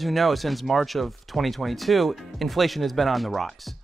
As you know, since March of 2022, inflation has been on the rise.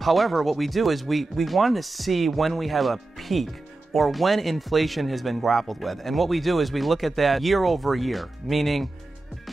However, what we do is we, we want to see when we have a peak or when inflation has been grappled with. And what we do is we look at that year over year, meaning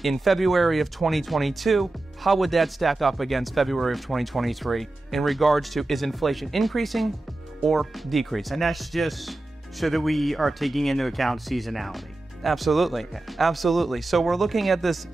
in February of 2022, how would that stack up against February of 2023 in regards to is inflation increasing or decreasing? And that's just so that we are taking into account seasonality. Absolutely. Okay. Absolutely. So we're looking at this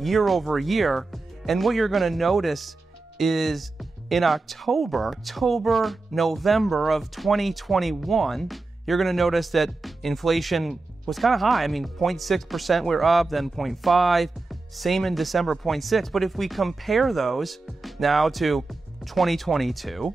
year over year, and what you're going to notice is in October, October, November of 2021, you're going to notice that inflation was kind of high. I mean, 0.6% we're up, then 0.5, same in December, 0.6. But if we compare those now to 2022,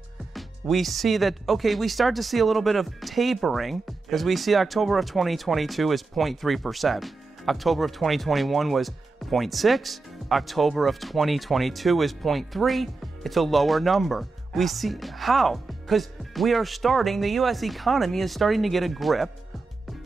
we see that, okay, we start to see a little bit of tapering because we see October of 2022 is 0.3%. October of 2021 was 0.6. October of 2022 is 0.3. It's a lower number. We see how? Because we are starting, the US economy is starting to get a grip,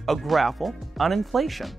a grapple on inflation.